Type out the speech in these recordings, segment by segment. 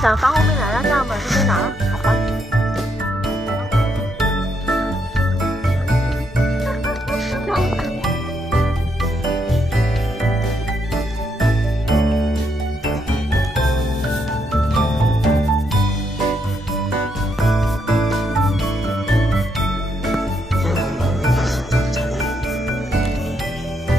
想发后面来了，这样嘛，这边拿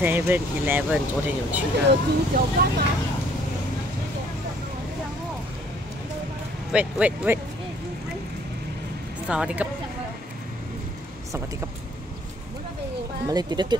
Seven Eleven，昨天有去啊。Wait, wait, wait。扫地哥，扫，来对对对。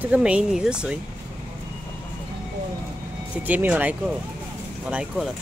这个美女是谁？姐姐没有来过，我来过了。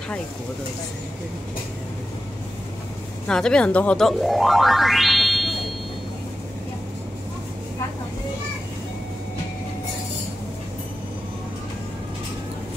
泰国的。那、这边很多好多。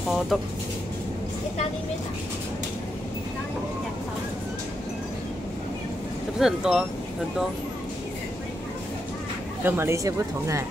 好多。是不是很多很多？跟马来西亚不同哎、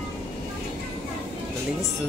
有零食。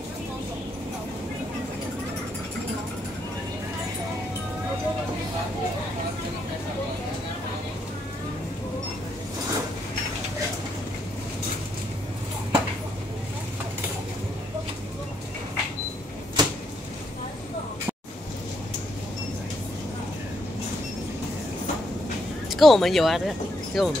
这个我们有啊，这个这个我们。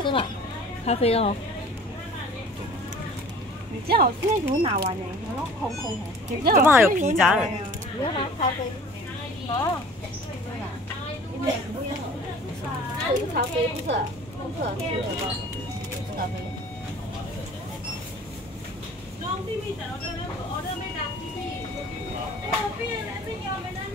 是吧？咖啡哦。你知頭先你做乜拿完嚟？係咯，空空空。然之咁啊有皮渣的你要拿咖啡？哦，这是咖啡，不是？不是，是什么？是咖啡。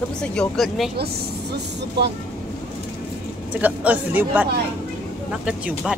这不是有个咩？这个十四罐，这个二十六 bat，那个九 bat。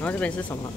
然后这边是什么？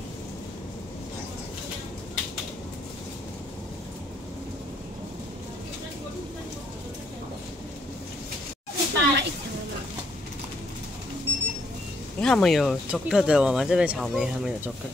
你看他们有做个的，我们这边草莓他们有做个。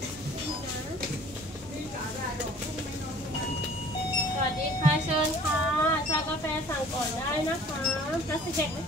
สั่งก่อนได้นะคะพลาสติกไหม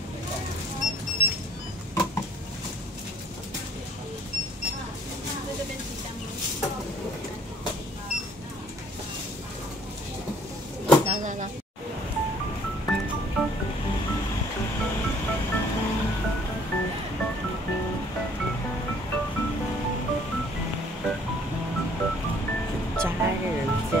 在人间，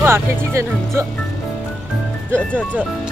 哇，天气真的很热，热热热。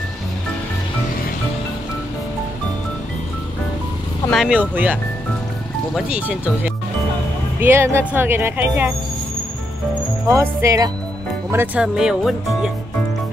他们还没有回来，我们自己先走先。别人的车给你们看一下，哦，塞了，我们的车没有问题啊、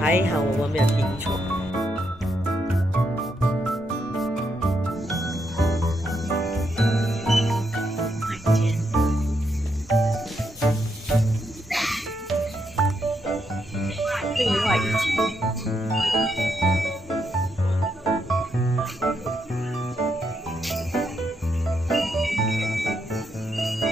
还好我们没有停错。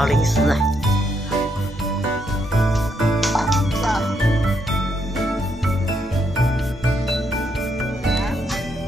你在找零食啊？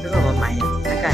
这是我们买的，看看。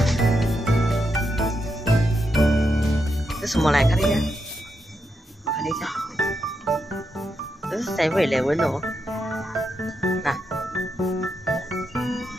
这什么来？看一下，我看一下。这是 Seven Eleven 哦。啊，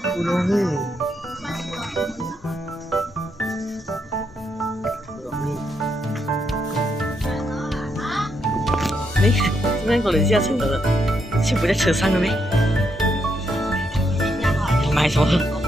咕噜米，没，这边有人下车了，是不在车上了没？买什么？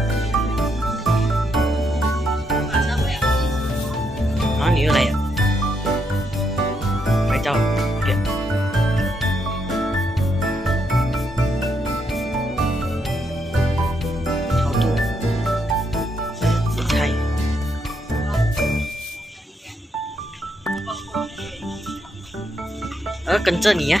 要跟着你啊！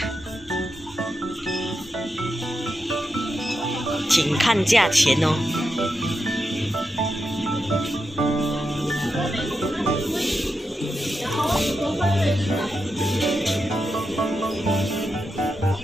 请看价钱哦。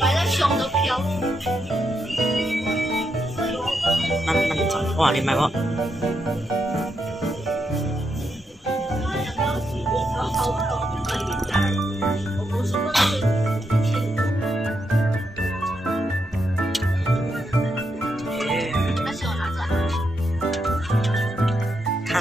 买了熊的票，慢慢找，哇，你买不？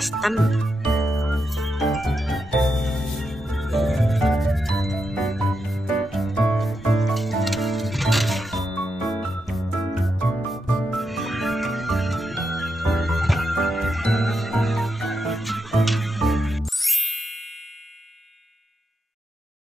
那